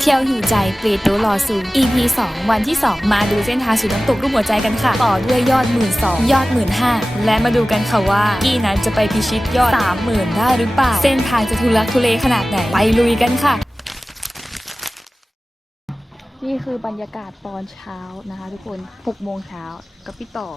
เที่ยวหิวใจเปรตโตรอซู EP 2 วันที่ 2 มาดูเส้นทางสู่น้ำตกรูปหัวใจกันค่ะ ต่อด้วยยอดหมื่นสองยอดหมื่นห้าและมาดูกันค่ะว่ากี้นั้นจะไปพิชิตยอด 30,000 ได้หรือเปล่า เส้นทางจะทุลักทุเลขนาดไหน ไปลุยกันค่ะ นี่คือบรรยากาศตอนเช้านะคะ ทุกคน6โมงเช้ากับพี่ต่อ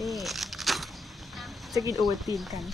นี่จะกินโอวัลตินกัน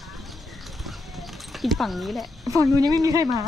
กินฝั่งนี้แหละ ฝั่งนู้นยังไม่มีใครมา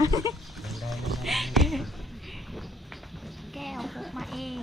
แก้วพกมาเอง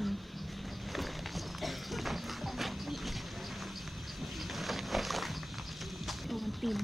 โอวัลติน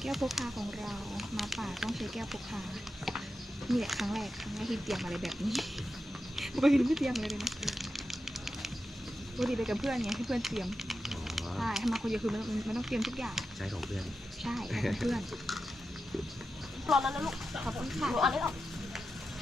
แก้วพกพาของเรามาป่าต้องใช้แก้วพกพานี่แหละครั้งแรกครั้งแรกที่เตรียมอะไรแบบนี้ปกติไม่เตรียมอะไรเลยนะปกติไปกับเพื่อนไงให้เพื่อนเตรียม ใช่ถ้ามาคนเดียวคือมันมันต้องเตรียมทุกอย่าง ใช้ของเพื่อน ใช่ไปกับเพื่อนรอแล้วนะลูกขอบคุณค่ะหนูเอะไรออก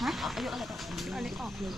ฮะอายุอะไรออกเอาเล็กออกเลย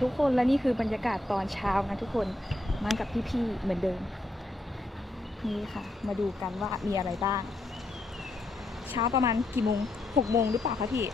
ทุก คนและนี่คือบรรยากาศตอนเช้านะทุกคนมากับพี่ๆเหมือนเดิม นี่ค่ะ มาดูกันว่ามีอะไรบ้าง เช้าประมาณกี่โมงหกโมงหรือเปล่าคะพี่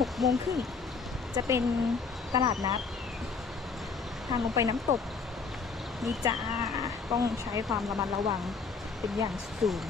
หกโมงครึ่งจะเป็นตลาดนัด ทางลงไปน้ำตกนี่จ้าต้องใช้ความระมัดระวังเป็นอย่างสูง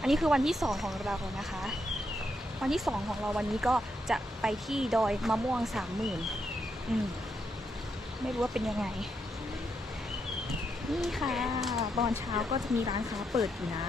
อันนี้คือวันที่สองของเรานะคะ วันที่สองของเราวันนี้ก็จะไปที่ดอยมะม่วงสามหมื่นอืมไม่รู้ว่าเป็นยังไง นี่ค่ะ ตอนเช้าก็จะมีร้านค้าเปิดอยู่นะ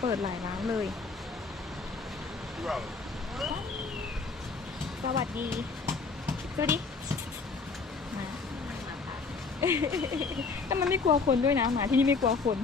เปิดหลายร้านเลย สวัสดี สวัสดีมาแต่มันไม่กลัวคนด้วยนะหมาที่นี่ไม่กลัวคน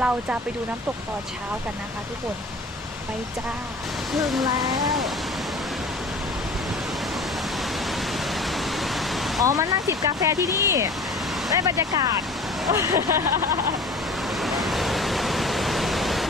เราจะไปดูน้ำตกตอนเช้ากันนะคะทุกคน ไปจ้า ถึงแล้ว อ๋อ มันนั่งจิบกาแฟที่นี่ ได้บรรยากาศ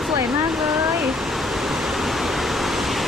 สวยมากเลย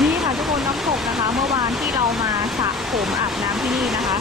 นี่ค่ะทุกคนน้ำตกนะคะ เมื่อวานที่เรามาสระผมอาบน้ำที่นี่นะคะ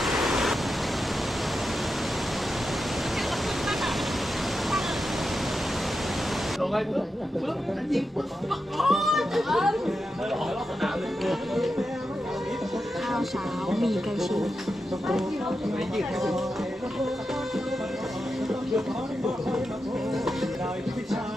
ข้าวเช้ามีไก่ชิ้น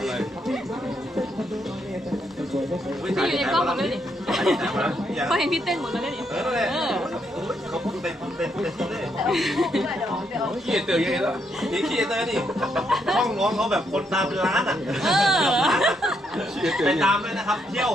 พี่อยู่ในกล้องหมดเลยนี่เขาเห็นพี่เต้นหมดแล้วนี่เออนั่นแหละเขาพูดเต็มเต็มเต็มที่เลยขี้เตอร์ยังไงล่ะนี่ขี้เตอร์นี่ห้องน้องเขาแบบคนตามเป็นล้านอะไปตามเลยนะครับ เที่ยว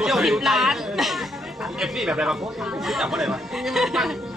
เที่ยวหิวร้านเอฟนี่แบบอะไรบ้างรู้จักว่าอะไรบ้าง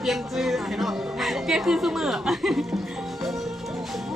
เปลี่ยนคือซูเมอร์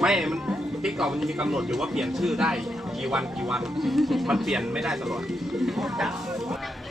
ไม่มัน ติ๊กต็อกมันมีกำหนดอยู่ว่าเปลี่ยนชื่อได้กี่วันกี่วัน มันเปลี่ยนไม่ได้ตลอด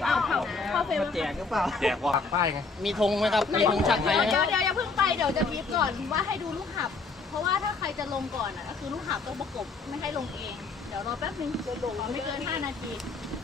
อ้าวเข้าเข้าเฟรมแจกหรือเปล่าแจกว่าป้ายไง มีธงไหมครับ มีธงชักไหมเดี๋ยวเดี๋ยวอย่าเพิ่งไปเดี๋ยวจะบีบก่อนว่าให้ดูลูกหับ เพราะว่าถ้าใครจะลงก่อนอะก็คือลูกหับต้องประกบไม่ให้ลงเอง เดี๋ยวรอแป๊บนึงขอไม่เกิน5นาที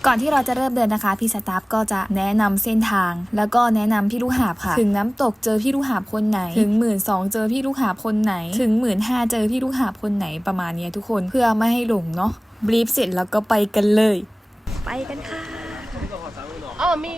ก่อนที่เราจะเริ่มเดินนะคะ พี่สตาฟก็จะแนะนำเส้นทาง แล้วก็แนะนำพี่ลูกหาบค่ะ ถึงน้ำตกเจอพี่ลูกหาบคนไหน ถึงหมื่นสองเจอพี่ลูกหาบคนไหน ถึงหมื่นห้าเจอพี่ลูกหาบคนไหนประมาณเนี้ยทุกคนเพื่อไม่ให้หลงเนาะบรีฟเสร็จแล้วก็ไปกันเลย ไปกันค่ะอ๋อมี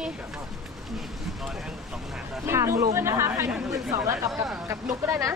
ทางลงด้วยนะนะคะคะใครถึงหมื่นสองแล้วกับกับกับนุกก็ได้นะ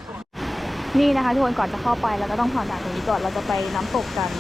นี่นะคะทุกคนก่อนจะเข้าไปเราก็ต้องผ่านด่านตรงนี้ก่อนเราจะไปน้ำตกกัน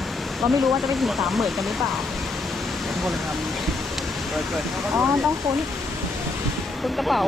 เราไม่รู้ว่าจะไปถึงสามหมื่นกันหรือเปล่าอ๋อต้องค้นค้นกระเป๋า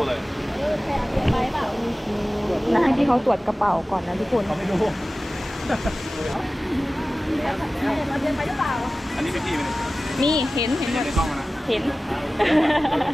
นะให้พี่เขาตรวจกระเป๋าก่อนนะทุกคนอันนี้เป็นพี่ไหมมีเห็นเห็นหมดในกล้องนะเห็น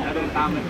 แล้วโดนตามเลย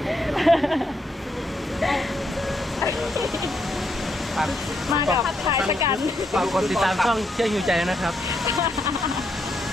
มากับชายชะกัน ฝากกดติดตามช่องเชื่อหิวใจนะครับ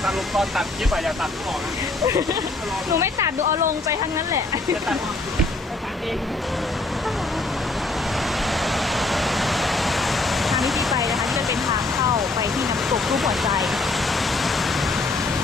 ไสรุปตอนตัดคลิปอะอย่าตัดออกนะหนูไม่ตัดดูเอาลงไปทั้งนั้นแหละ จะตัดจะตัดเองทางที่พี่ไปนะคะจะเป็นทางเข้าไปที่น้ำตกรูปหัวใจ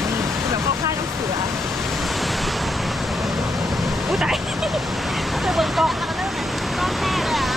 นี่แบบเข้าค่ายน้ำเสือ อุ้ยตายจะเบิ่งกล้อง เอาเริ่มเลยก้อนแรกเลยเหรอ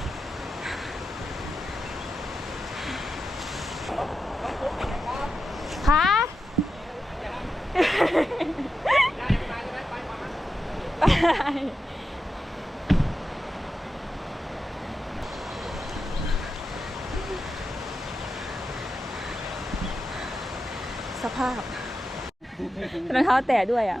รองเท้าแตะด้วยอะ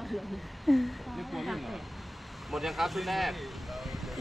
หมดยังครับชุดแรก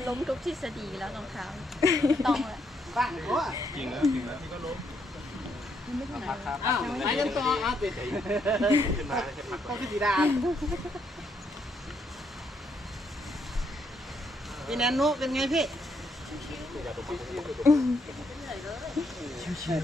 ล้มทุกทฤษฎีแล้วรองเท้าต้องเลยจริงแล้วจริงแล้วที่ก็ล้มพักครับอ้าวไปกันต่ออ้าวติดขึ้นมาให้พักก็พิธีดาพี่แนนนุเป็นไงพี่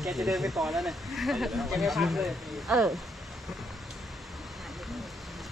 แกจะเดินไปต่อแล้วเนี่ยแกไม่พักเลย เออ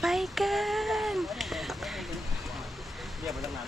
ไปกันเรียกมาตั้งนาน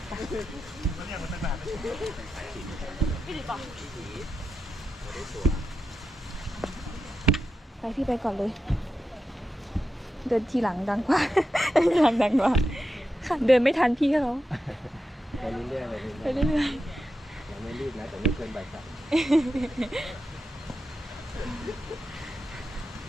ไปพี่ไปก่อนเลย เดินทีหลังดังกว่า เดินทีหลังดังกว่าค่ะเดินไม่ทันพี่เขาไปเรื่อยๆไปไปเรื่อยยังไม่รีบนะแต่ไม่เกินบ่ายสาม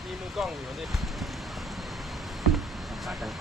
มีมือกล้องอยู่นี่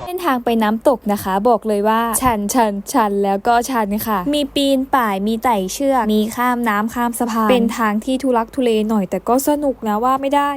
เส้นทางไปน้ำตกนะคะ บอกเลยว่า ชันชันชันแล้วก็ชันค่ะ มีปีนป่ายมีไต่เชือกมีข้ามน้ำข้ามสะพานเป็นทางที่ทุลักทุเลหน่อยแต่ก็สนุกนะว่าไม่ได้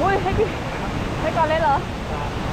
อุ้ยให้พี่ไปก่อนเลยเหรอ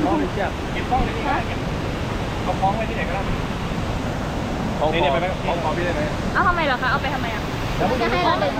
กล้องเชือกเก็บกล้องในนี่ก็ได้เอาคล้องไว้ที่ไหนก็ได้ของขอของขอพี่ได้ไหมเอาทำไมเหรอคะเอาไปทำไมอะจะให้เราเดิน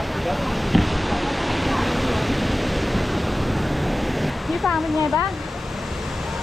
พี่ฟางเป็นไงบ้าง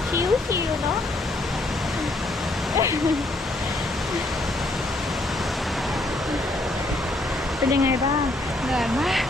ชิวชิวๆเนาะเป็นยังไงบ้าง เหนื่อยมาก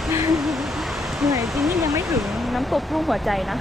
เหนื่อยจริงนี่ยังไม่ถึงน้ำตกรูปหัวใจนะ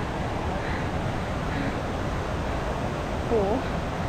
โห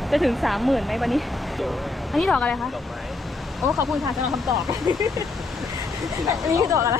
จะถึงสามหมื่นไหมวันนี้ อันนี้ดอกอะไรคะ ดอกไม้ โอ้ขอบคุณค่ะสำหรับคำตอบ อันนี้คือดอกอะไร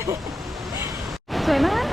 สวยมาก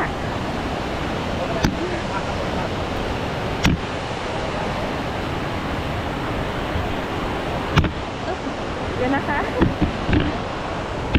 เดี๋ยวนะคะ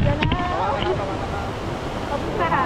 เดี๋ยวนะขอบคุณค่ะ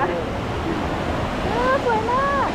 เออสวยมาก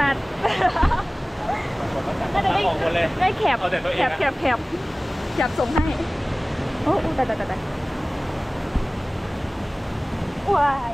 ตัดน่าจะได้ ออกหมดเลย ได้แคบ เอาแต่ตัวเอง แคบ อะ แคบแคบแคบส่งให้ โอ้อู้แต่แต่แต่แต่ว้าย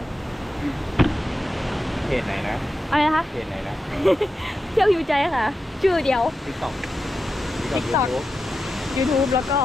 เพจไหนนะ อะไรนะคะ เพ จไหนนะเที่ยวหิวใจค่ะ ชื่อเดียว ติ๊กต็อก TikTok YouTube แล้วก็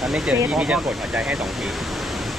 ถ้าไม่เจอพี่พี่จะกดหัวใจให้สองที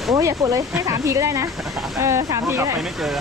โอ้ยอย่ากดเลยให้สามทีก็ได้นะ เออสามทีก็ได้ ไปไม่เจอ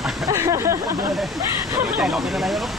ใจเราเป็นอะไรลูก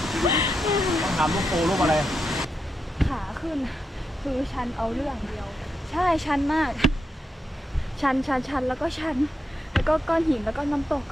ต้องถามลูกโปลูกอะไร ขาขึ้น คือชันเอาเรื่องเดียว ใช่ชันมาก ชันชันชันแล้วก็ชัน แล้วก็ก้อนหินแล้วก็น้ำตก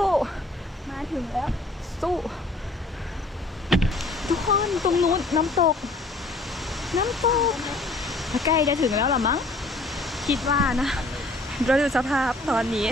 สู้มาถึงแล้ว สู้ ทุกคนตรงนู้นน้ำตก น้ำตกใกล้จะถึงแล้วหรอมั้ง คิดว่านะเราดูสภาพตอนนี้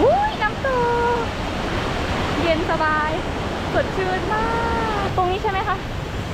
อุ้ยน้ำตก เย็นสบายสดชื่นมาก ตรงนี้ใช่ไหมคะ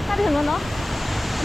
น่าจะถึงแล้วเนาะ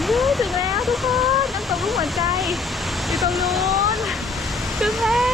ยูถึงแล้วทุกคนน้ำตกรูปหัวใจ อยู่ตรงนู้นถึงแล้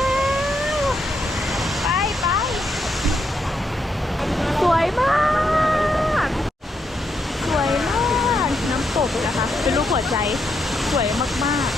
ว ไปไปส วยมาก สวยมาก น้ำตกนะคะ เป็นรูปหัวใจ สวยมาก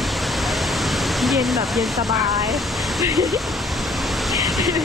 ๆ เย็นแบบเย็นสบาย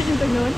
อยู่ตรงนู้น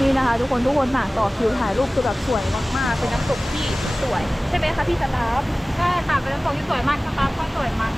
นี่นะคะ ทุกคนทุกคนต่างต่อคิวถ่ายรูปคือแบบสวยมากๆ เป็นน้ำตกที่สวย ใช่ไหมคะพี่สตาฟใช่ค่ะเป็นน้ำตกที่สวยมากสตาฟก็สวยมาก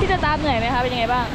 พี่สตาฟเหนื่อยไหมคะเป็นยังไงบ้าง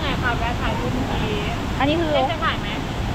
ไม่เหนื่อยค่ะแวะถ่ายรูปเมื่อกี้อันนี้คือเอ๊ะจะถ่ายไหม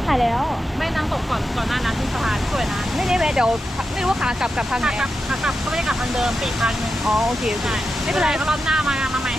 ถ่ายแล้ว ไม่น้ำตกก่อนก่อนหน้านั้นที่สะพานสวยนะไม่ได้แวะเดี๋ยวไม่รู้ว่าขากลับกลับทางไหนขากลับขากลับก็ไม่ได้กลับทางเดิมปีกทางหนึงอ๋อโอเคโอเคใช่ไม่เป็นไรก็รอบหน้ามามาใหม่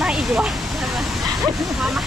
มาอีกเหรอมาใหม่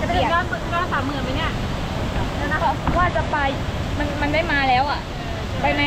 จะไปถึงยอดยอดสามหมื่นไหมเนี่ยว่าจะไปมันมันได้มาแล้วอะ ไปไหม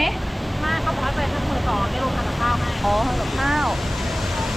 มาเขาบอกให้ไปทั้งหมื่นสองได้ลงทำกับข้าวให้อ๋อทำกับข้าว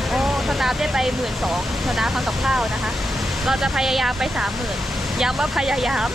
โอ้สตาฟได้ไปหมื่นสองสตาฟทำกับข้าวนะคะ เราจะพยายามไปสามหมื่นย้ำว่าพยายาม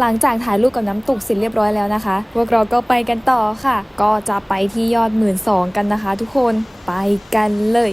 หลังจากถ่ายรูปกับน้ำตกเสร็จเรียบร้อยแล้วนะคะ พวกเราก็ไปกันต่อค่ะ ก็จะไปที่ยอดหมื่นสองกันนะคะ ทุกคนไปกันเลย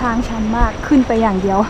ทางชันมากขึ้นไปอย่างเดียว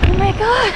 โอ้ my god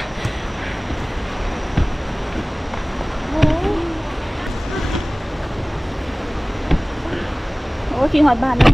โอ้โอ้ขี่ฮอตบ้านเลย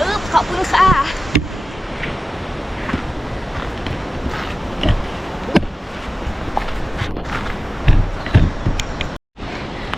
อึ๊บขอบคุณค่ะ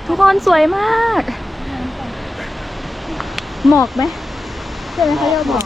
ทุกคนสวยมาก หมอกไหมใช่ไหมคะยอดหมอก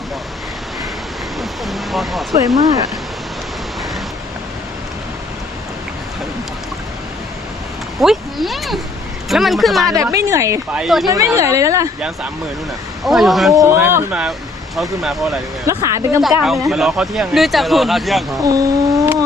สวยมากอะอุ้ยแล้วมันขึ้นมาแบบไม่เหนื่อยไปตัวที่ไม่เหนื่อยเลยแล้วล่ะยางสามหมื่นนู่นน่ะโอ้โหรู้ไหมขึ้นมาเขาขึ้นมาเพราะอะไรรู้ไหมแล้วขาเป็นกำกามเอาเลยมานะรอเขาเที่ยงไงดูจากหุ่นมรอเขาเที่ยงโอ้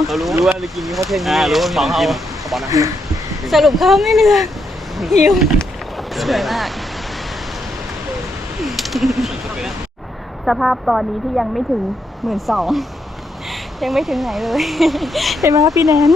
เขารู้รู้ว่าจะกินเขาเที่ยงนี่รู้ว่ามีของกินเขาบอกนะสรุปเขาไม่เหนื่อยหิวสวยมาก สภาพตอนนี้ที่ยังไม่ถึงหมื่นสองยังไม่ถึงไหนเลย เห็นไหมคะพี่แนน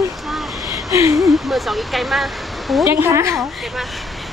หมื่นสองอีกไกลมากยังคะไกลมาก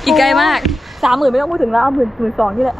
อีกไกลมากสามหมื่นไม่ต้องพูดถึงแล้วเอาหมื่นหมื่นสองนี่แหละ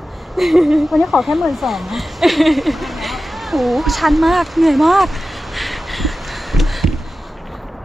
วันนี้ขอแค่หมื่นสองโอ้ชันมากเหนื่อยมาก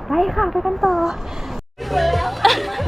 ไปค่ะไปกันต่อ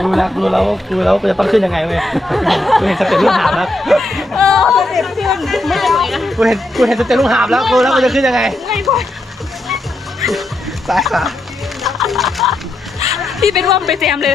รู้แล้วรู้แล้วรู้แล้วจะต้องขึ้นยังไงเว้ยกูเห็นสเต็ปลูกหาบแล้ว เออเด็กขึ้นไม่เอากูเห็นกูเห็นสเตลูกหาบแล้วกูแล้วมันจะขึ้นยังไงสายขาพี่ไปร่วมไปแจมเลย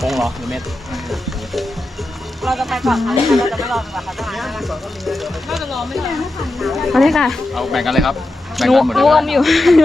คงเหรอหรือเม็ดเราจะไปก่อนค่ะเราจะไม่รอดีกว่าเขาจะมาเราจะรอไม่ได้มาเลยค่ะเอาแบ่งกันเลยครับแบ่งหนูกันหมดหเลนูยอมอยู่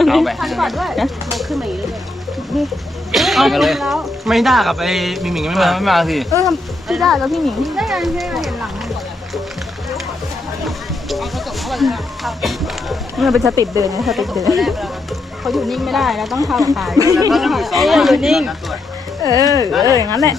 เอาแบ่ เอากันเลยไม่ได้กับไอ้มิงมิงไม่มาไม่มาสิเออพี่ได้แล้วพี่หมิงได้ไงได้ไงเห็นหลังมันเป็นสติปเดินนะสติปเดินเขาอยู่นิ่งไม่ได้เราต้องทำขายอยู่นิ่ง เออ เอออย่างนั้นแหละ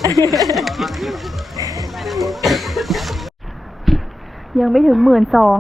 ยังไม่ถึงหมื่นสอง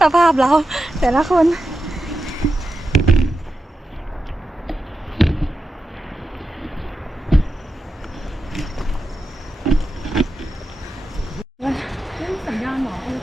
สภาพเรา แต่ละคน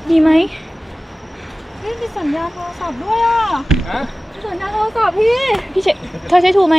มีไหมไม่มีสัญญาณโทรศัพท์ด้วยอะมีสัญญาณโทรศัพท์พี่ พี่ใช้เธอใช้ถูกไหม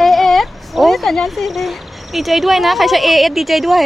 AS โอ้ยสัญญาณสิดีใจด้วยนะ ใครใช้ AS ดีใจด้วย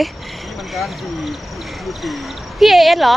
พี่ AS เหรอ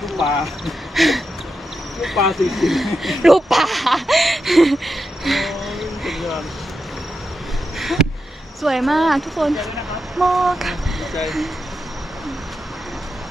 ลูกปลา ลูกปลาสี่สิบรูปป่าสวยมากทุกคนหมอก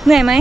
เหนื่อยไหม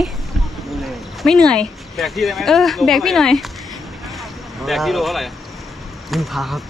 ไม่เหนื่อย แบกพี่ได้ไหมเออ แบกพี่หน่อยโอแดกกิโลเท่าไหร่ หนึ่งพาครับ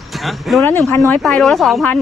โลละหนึ่งพันน้อยไป โลละสองพัน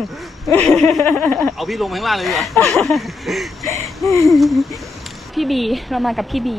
เอาพี่ลงไปข้างล่างเลยดีกว่าพี่บี เรามากับพี่บี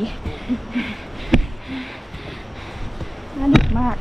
น่าด็กมาก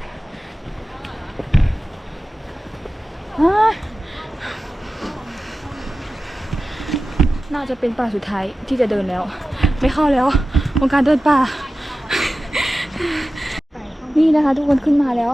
น่าจะเป็นป่าสุดท้ายที่จะเดินแล้ว ไม่เข้าแล้ววงการเดินป่า นี่นะคะทุกคนขึ้นมาแล้ว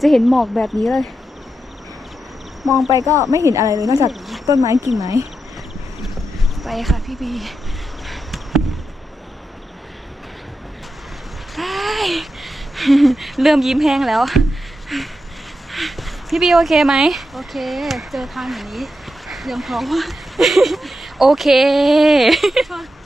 จะเห็นหมอกแบบนี้เลย มองไปก็ไม่เห็นอะไรเลยนอกจากต้นไม้กิ่งไม้ไปค่ะพี่บี ไป เริ่มยิ้มแห้งแล้ว พี่บีโอเคไหม โอเค เจอทางอย่างนี้ยังพร้อมว่าโอเค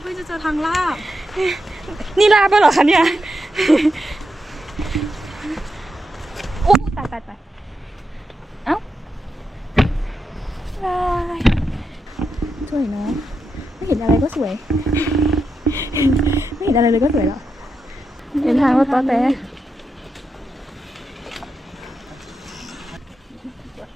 เพื่อจะเจอทางลาบ นี่ลาบแล้วเหรอคะเนี่ยโอ้ตายตายตายเอ้าลายสวยเนาะไม่เห็นอะไรก็สวย ไม่เห็นอะไรเลยก็สวยแล้วเห็นทางว่าตอแต่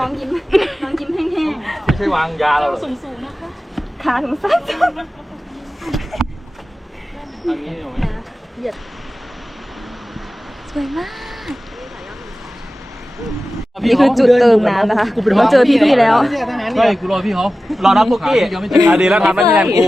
น้องยิ้มน้องยิ้มแห้งไม่ใช่วางยาเราหรอกๆขาถึงสั้นทางนี้เอาไหมสวยมากนี่คือจุดเติมน้ำนะคะเราเจอพี่ๆแล้ว ใช่กูรอพี่เขารอรับพวกกี้ยังไม่เจออะดีแล้วทำหน้าที่แทนกู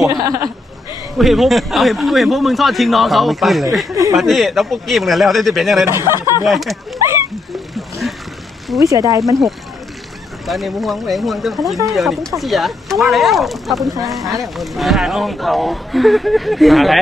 กูเห็นพวกกูเห็นกูเห็นพวกมึงทอดทิ้งน้องเขาปาร์ตี้ปาร์ตี้แล้วปุ๊กกี้มึงเนี่ยแล้วที่จะเป็นยังไงด้วย อุ้ยเสียดายมันหกตอนนี้มึงห่วงแหวงห่วงจะขอบคุณกินค่ะเดียวขอบนี่คุณค่ะเสียมาแล้วขอบคุณค่ะหาเนี่ยคนหาน้องเขาหาอะไร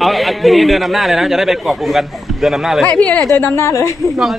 เอาเอาทีนี้เดินนำหน้าเลยนะ จะได้ไปเกาะกลุ่มกัน เดินนำหน้าเลย ไม่พี่เนี่ยเดินนำหน้าเลย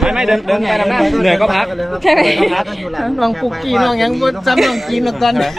ไม่ไม่เดินเดินไปนำหน้า เหนื่อยก็พักใช่ไหมน้องปุกกี้น้องยังบนจำน้องกินหรอกตอนนี้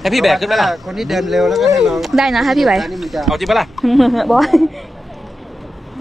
ให้พี่แบกขึ้นไหมล่ะ คนที่เดินเร็วแล้วก็ให้น้องได้นะถ้าพี่ไหวอันนี้มันจะเอาจริงปะล่ะบอย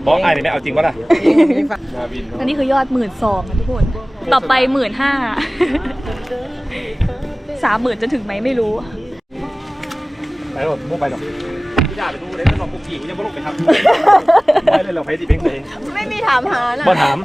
บอกไอ้นี่ไม่เอาจริงปะล่ะอันนี้คือยอดหมื่นสองทุกคน ต่อไปหมื่นห้าสามหมื่นจะถึงไหมไม่รู้ ไปหรอกมุ่งไปหรอกพี่ด่าไปดูเลยแล้วน้องปุ๊กกี้กูยังไม่ลงไปทำไม่เลยเราไปที่เป็นเลยไม่มีถามหานะบ่ถาม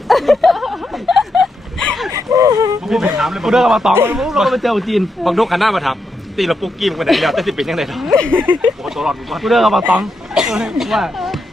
กูไปถามเลยกูเดินกับมาตองเราก็ไปเจอจีนบังดุกขันหน้ามาถามตีเราปุ๊กกี้มึงไปไหนแล้วแต่สิเป็นยังไงหรอโอ้ตัวรอดกูก่อนกูเดินกับมาตองว่า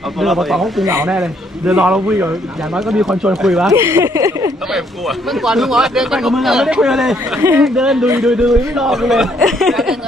เอาตัวเดินรอกัดบมาตองเขากูเหงาแน่เลย เดินรอเราคุยกับอย่างน้อยก็มีคนชวนคุยวะทำไมกูอะเมื่อก่อนมึงบอกว่าเดินแต่กับมึงอะไม่ได้คุยกันเลยเดินดูดูดูไม่รอกูเลย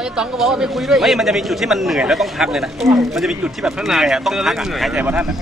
ไอ้ตองก็บอกว่าไม่คุยด้วยไม่ มันจะมีจุดที่มันเหนื่อยแล้วต้องพักเลยนะ มันจะมีจุดที่แบบเหนื่อยอะต้องพักอะหายใจว่าท่านอะ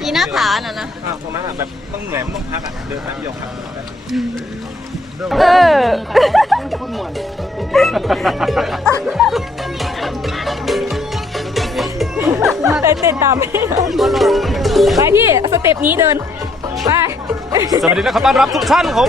ตีหน้าผาน่ะนะ อ้าวตรงนั้นอะแบบต้องเหนื่อยมันต้องพักอะเดินแป๊บเดียวครับเออ ไปเต้นตามพี่ไปพี่สเต็ปนี้เดิน ไป สวัสดีและขอต้อนรับทุกท่านผม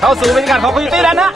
เข้าสู่บรรยากาศของคุยตี้แล้วนะ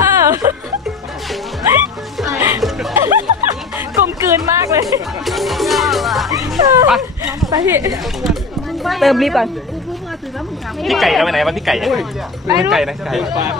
เออกลมกลืนมากเลย ไปพี่ เติมรีบก่อน พี่ไก่เอาไปไหนวะพี่ไก่อะไปดูไก่นะไก่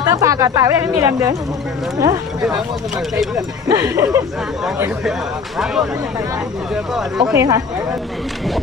เติมปากก่อนปากไม่ได้ไม่มีแรงเดินนะโอเคค่ะ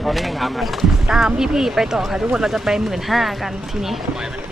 เขานี่ยังถามหาตามพี่ๆไปต่อค่ะทุกคนเราจะไปหมื่นห้ากันทีนี้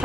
ไป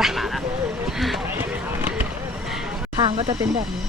ทางก็จะเป็นแบบนี้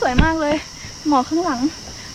สวยมากเลย หมอกข้างหลัง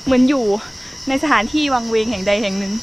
เหมือนอยู่ ในสถานที่วังเวงแห่งใดแห่งหนึ่ง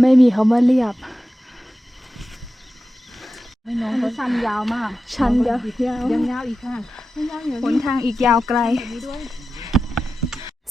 ไม่มีคำว่าเรียบ น้องเขาชันยาวมาก ชันยาวยังยาวอีกค่ะหนทางอีกยาวไกล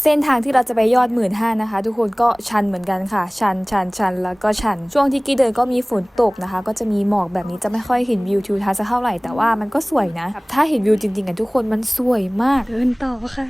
เส้นทางที่เราจะไปยอดหมื่นห้านะคะ ทุกคนก็ชันเหมือนกันค่ะ ชันชันชันแล้วก็ชัน ช่วงที่กี้เดินก็มีฝนตกนะคะ ก็จะมีหมอกแบบนี้จะไม่ค่อยเห็นวิวทิวทัศน์สักเท่าไหร่แต่ว่ามันก็สวยนะ ถ้าเห็นวิวจริงๆกันทุกคนมันสวยมากเดินต่อค่ะ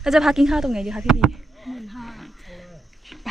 เราจะพักกินข้าวตรงไหนดีคะพี่บีไ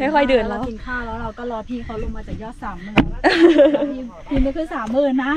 ปค่อยๆเดินแล้วกินข้าวแล้วเราก็รอพี่เขาลงมาจากยอดสามหมื่นพี่พี่ไม่ขึ้นสามหมื่นนะ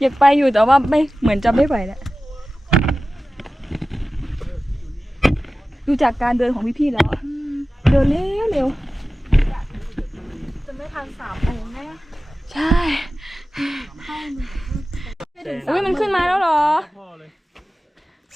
อยากไปอยู่แต่ว่าไม่เหมือนจะไม่ไหวแล้ว ดูจากการเดินของพี่ๆแล้วอะเดินเร็วเร็วพันสามหมื่นแม่ใช่อุ้ยมันขึ้นมาแล้วเหรอ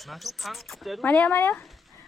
มาทุกครั้งเจอมาเร็วมาเร็ว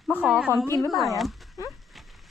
มาขอของกินหรือเปล่าเนี่ยหึ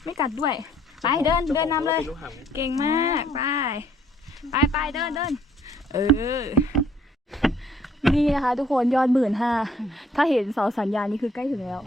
ไม่กัดด้วย ไปเดินเดินนำเลยลูกหางเก่งมากไปไปไปเดินเดินเออ นี่นะคะ ทุกคนยอดหมื่นห้า ถ้าเห็นเสาสัญญาณนี่คือใกล้ถึงแล้ว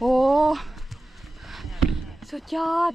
โอ้ สุดยอด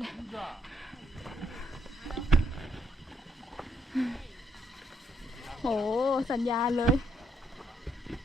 โอ้สัญญาณเลย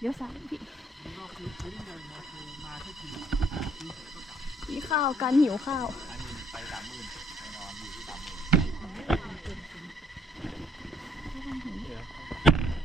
เดี๋ยวสายพี่พี่ข้าวกันหิวข้าว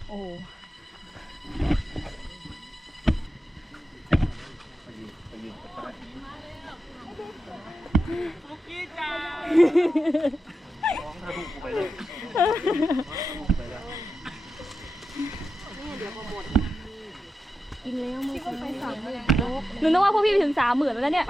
โอ้ หนูนึกว่าพวกพี่ไปถึงสามหมื่นแล้วนะเนี่ย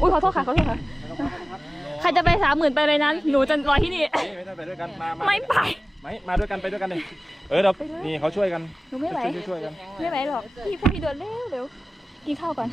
อุ้ยขอโทษค่ะขอโทษค่ะ ใครจะไปสามหมื่นไปเลยนั้น หนูจะรอที่นี่ ไม่ต้องไปด้วยกันมามาไม่ไป ไม่มาด้วยกันไปด้วยกันเลยเออเดี๋ยวนี่เขาช่วยกันหนูไม่ไหวช่วยช่วยกัน ไม่ไหวหรอก พี่พวกพี่เดินเร็วเร็วกินข้าวก่อน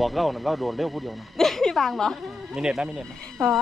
บอกเล่านะเล่าโดนเร็วพูดเดียวนะพี่บางเหรอมีเน็ตนะมีเน็ตนะเหรอ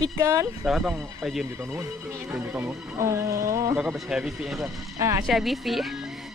ปิดเกิน แต่ว่าต้องไปยืนอยู่ตรงนู้นยืนอยู่ตรงนู้นโอ้แล้วก็ไปแชร์วิฟีให้เพื่อนอ่า แชร์บีฟี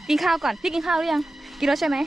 กินข้าวก่อน พี่กินข้าวหรือยัง กินแล้วใช่ไหม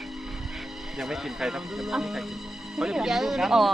ยังไม่กินใครทั้งยังไม่มีใครกินเขาจะไม่กินเหรอลูกกันอ๋อ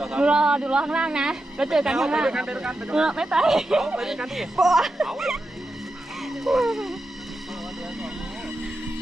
ต่อดูรอดูรอข้างล่างนะ แล้วเจอกันเอาข้างไปล่างด้วยกันไปด้วยกันไปเอด้วยอกันไม่ไปเอาไปด้วยกันดิปวด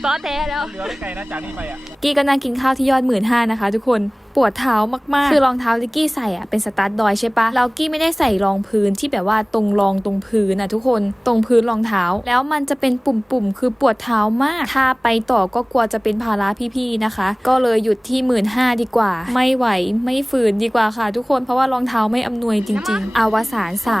ต่อแท้แล้ว เหลือได้ไกลนะจากนี้ไปอะ กี้ก็นั่งกินข้าวที่ยอดหมื่นห้านะคะทุกคน ปวดเท้ามากๆ คือรองเท้าที่กี้ใส่อะเป็นสตาร์ทดอยใช่ปะแล้วกี้ไม่ได้ใส่รองพื้นที่แบบว่าตรงรองตรงพื้นนะทุกคนตรงพื้นรองเท้า แล้วมันจะเป็นปุ่มๆคือปวดเท้ามากถ้าไปต่อก็กลัวจะเป็นภาระพี่ๆนะคะ ก็เลยหยุดที่หมื่นห้าดีกว่า ไม่ไหวไม่ฝืนดีกว่าค่ะ ทุกคนเพราะว่ารองเท้าไม่อำนวยจริง ๆ อวสานสา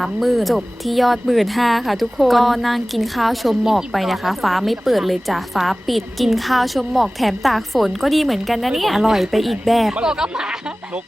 มหมื่นจบที่ยอดหมื่นห้าค่ะ ทุกคนก็นั่งกินข้าวชมหมอกไปนะคะ ฟ้าไม่เปิดเลยจ้ะฟ้าปิดกินข้าวชมหมอกแถมตากฝนก็ดีเหมือนกันนะเนี่ยอร่อยไปอีกแบบหมา นก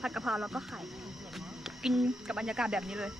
ผัดกะเพราแล้วก็ไข่ กินกับบรรยากาศแบบนี้เลย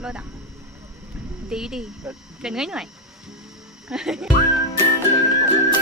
เลิศอะ ดีดีเดี๋ยวเหนื่อยเหนื่อย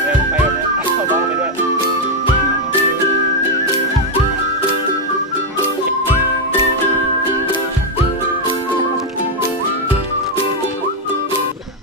เดินไปแบบนี้เอาน้องไปด้วย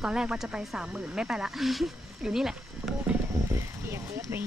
ตอนแรกว่าจะไปสามหมื่นไม่ไปละ อยู่นี่แหละนี่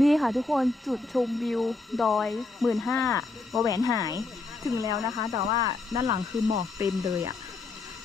นี่ค่ะทุกคนจุดชมวิวดอยหมื่นห้าวแหวนหายถึงแล้วนะคะ แต่ว่าด้านหลังคือหมอกเต็มเลยอะ่ะ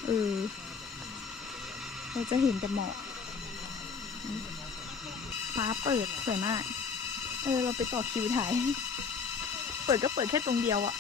เออเราจะเห็นแต่หมอกฟ้าเปิดสวยมาก เออ เราไปต่อคิวถ่าย เปิดก็เปิดแค่ตรงเดียวอะ่ะ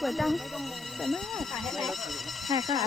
สวยจังสวยมากถ่ายให้ไหมถ่ายค่ะ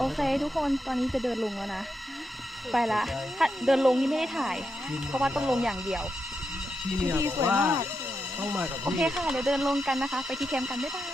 โอเคทุกคนตอนนี้จะเดินลงแล้วนะ ไปละถ้าเดินลงนี่ไม่ได้ถ่าย เพราะว่าต้องลงอย่างเดียวที่สวยมากต้องมากับโอเคค่ะ เดี๋ยวเดินลงกันนะคะ ไปที่แคมป์กันบ๊ายบาย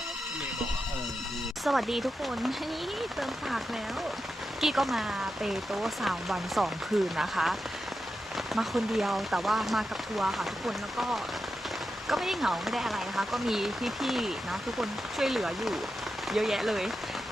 สวัสดีทุกคนนี่เติมปากแล้ว กี้ก็มาเปโตะสามวันสองคืนนะคะ มาคนเดียวแต่ว่ามากับทัวร์ค่ะทุกคนแล้วก็ ก็ไม่ได้เหงาไม่ได้อะไรนะคะ ก็มีพี่ๆนะทุกคนช่วยเหลืออยู่เยอะแยะเลย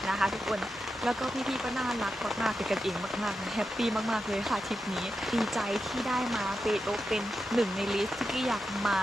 นะคะ ทุกคนแล้วก็พี่ๆก็น่ารักมากๆเป็นกันเองมากๆแฮปปี้มากๆเลยค่ะทริปนี้ดีใจที่ได้มาเปโตะเป็นหนึ่งในลิสต์ที่กี้อยากมา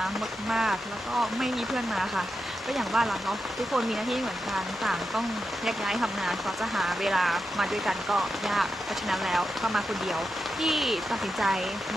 มากๆ แล้วก็ไม่มีเพื่อนมาค่ะ ก็อย่างว่าละเนาะทุกคนมีหน้าที่เหมือนกันต่างต้องแยกย้ายทำงานกว่าจะหาเวลามาด้วยกันก็ยากเพราะฉะนั้นแล้วเข้ามาคนเดียว ที่ตัดสินใจ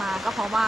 มาก็เพราะว่า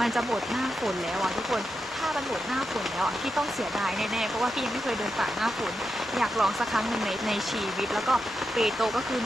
มันจะหมดหน้าฝนแล้วอะทุกคนามันหมดหน้าฝนแล้วอะที่ต้องเสียดายแน่ๆเพราะว่าพี่ยังไม่เคยเดินป่าหน้าฝนอยากลองสักครั้งหนึ่งในในชีวิต แล้วก็เปโตก็คือ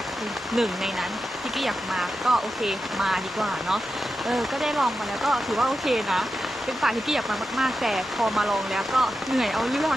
หนึ่งในนั้นที่กี้อยากมาก็โอเคมาดีกว่าเนาะเออก็ได้ลองมาแล้วก็ถือว่าโอเคนะ เป็นป่าที่กี้อยากมามากๆ แต่พอมาลองแล้วก็เหนื่อยเอาเรื่อง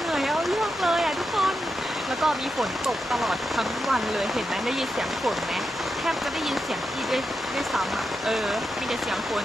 เหนื่อยเอาเรื่องเลยอะทุกคนแล้วก็มีฝนตกตลอดทั้งวันเลยเห็นไหมได้ยินเสียงฝนไหมแทบจะได้ยินเสียงที่ด้วยด้วยซ้ำอะเออมีแต่เสียงฝน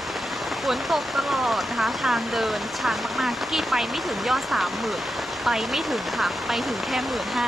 ฝนตกตลอดนะคะ ทางเดินชันมากๆกี้ไปไม่ถึงยอดสามหมื่นไปไม่ถึงค่ะ ไปถึงแค่หมื่นห้า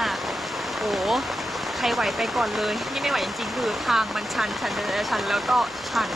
โอ้ใครไหวไปก่อนเลยนี่ไม่ไหวจริงๆ คือทางมันชันชันและชันแล้วก็ชัน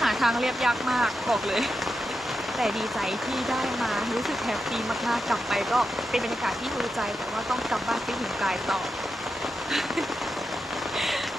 หาทางเรียบยากมากบอกเลย แต่ดีใจที่ได้มารู้สึกแฮปปี้มากๆกลับไปก็เป็นบรรยากาศที่ดูใจ แต่ว่าต้องกลับบ้านไปถึงกายต่อ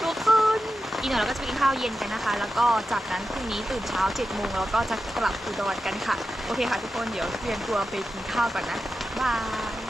ทุกคน อีกหน่อยเราก็จะไปกินข้าวเย็นกันนะคะ แล้วก็จากนั้นพรุ่งนี้ตื่นเช้า7จ็ดโมงแล้วก็จะกลับอุดรกันค่ะ โอเคค่ะทุกคนเดี๋ยวเตรียมตัวไปกินข้าวก่อนนะบาย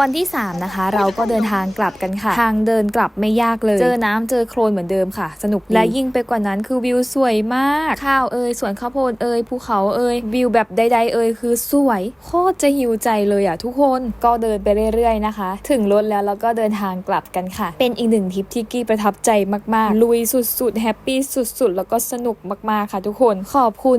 วันที่ 3 นะคะ เราก็เดินทางกลับกันค่ะ ทางเดินกลับไม่ยากเลย เจอน้ำเจอโคลนเหมือนเดิมค่ะ สนุกดีและยิ่งไปกว่านั้นคือวิวสวยมาก ข้าวเอ่ยสวนข้าวโพดเอ่ยภูเขาเอ่ยวิวแบบใด ๆ เอ่ยคือสวยโคตรจะหิวใจเลยอะทุกคนก็เดินไปเรื่อยๆนะคะ ถึงรถแล้วเราก็เดินทางกลับกันค่ะ เป็นอีกหนึ่งทริปที่กี้ประทับใจมากๆ ลุยสุดๆแฮปปี้สุดๆ แล้วก็สนุกมากๆค่ะ ทุกคนขอบคุณ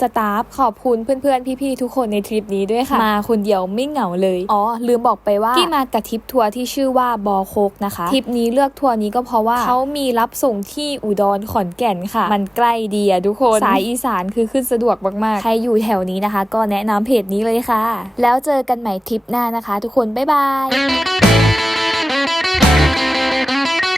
สตาฟขอบคุณเพื่อนๆพี่ๆทุกคนในทริปนี้ด้วยค่ะมาคนเดียวไม่เหงาเลยอ๋อลืมบอกไปว่าที่มากับทริปทัวร์ที่ชื่อว่าบอโคกนะคะทริปนี้เลือกทัวร์นี้ก็เพราะว่าเขามีรับส่งที่อุดรขอนแก่นค่ะ มันใกล้ดีอะทุกคนสายอีสานคือขึ้นสะดวกมากๆ ใครอยู่แถวนี้นะคะ ก็แนะนำเพจนี้เลยค่ะ แล้วเจอกันใหม่ทริปหน้านะคะ ทุกคนบ๊ายบาย